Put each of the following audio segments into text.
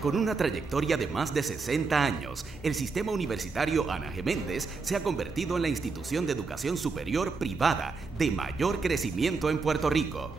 Con una trayectoria de más de 60 años, el sistema universitario Ana G. Méndez se ha convertido en la institución de educación superior privada de mayor crecimiento en Puerto Rico.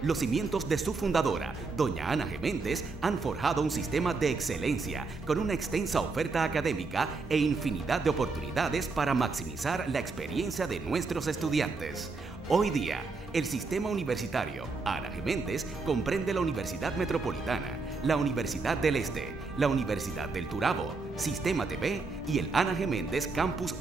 Los cimientos de su fundadora, doña Ana G. Méndez, han forjado un sistema de excelencia con una extensa oferta académica e infinidad de oportunidades para maximizar la experiencia de nuestros estudiantes. Hoy día, el sistema universitario Ana Méndez comprende la Universidad Metropolitana, la Universidad del Este, la Universidad del Turabo, Sistema TV y el Ana Méndez Campus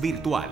Virtual.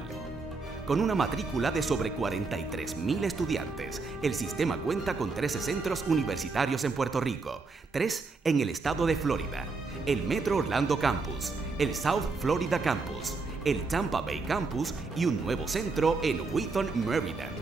Con una matrícula de sobre 43.000 estudiantes, el sistema cuenta con 13 centros universitarios en Puerto Rico, 3 en el estado de Florida, el Metro Orlando Campus, el South Florida Campus, el Tampa Bay Campus y un nuevo centro en Wheaton, Maryland.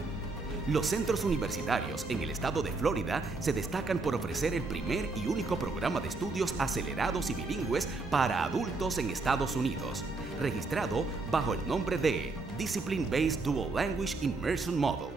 Los centros universitarios en el estado de Florida se destacan por ofrecer el primer y único programa de estudios acelerados y bilingües para adultos en Estados Unidos, registrado bajo el nombre de Discipline Based Dual Language Immersion Model.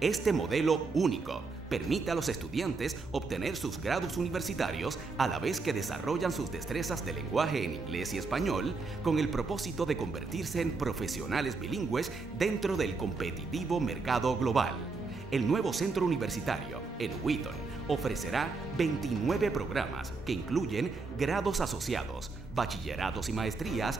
Este modelo único permite a los estudiantes obtener sus grados universitarios a la vez que desarrollan sus destrezas de lenguaje en inglés y español con el propósito de convertirse en profesionales bilingües dentro del competitivo mercado global. El nuevo centro universitario en Wheaton ofrecerá 29 programas que incluyen grados asociados, bachilleratos y maestrías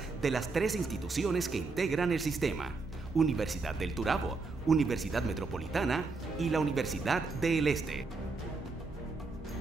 de las tres instituciones que integran el sistema. Universidad del Turabo, Universidad Metropolitana y la Universidad del Este.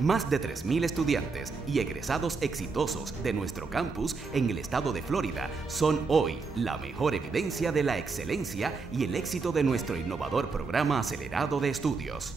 Más de 3.000 estudiantes y egresados exitosos de nuestro campus en el estado de Florida son hoy la mejor evidencia de la excelencia y el éxito de nuestro innovador programa acelerado de estudios.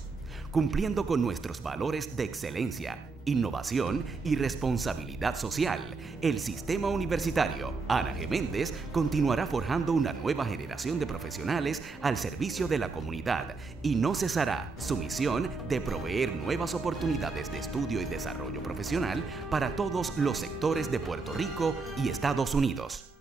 Cumpliendo con nuestros valores de excelencia, innovación y responsabilidad social, el sistema universitario Ana G. Méndez continuará forjando una nueva generación de profesionales al servicio de la comunidad y no cesará su misión de proveer nuevas oportunidades de estudio y desarrollo profesional para todos los sectores de Puerto Rico y Estados Unidos.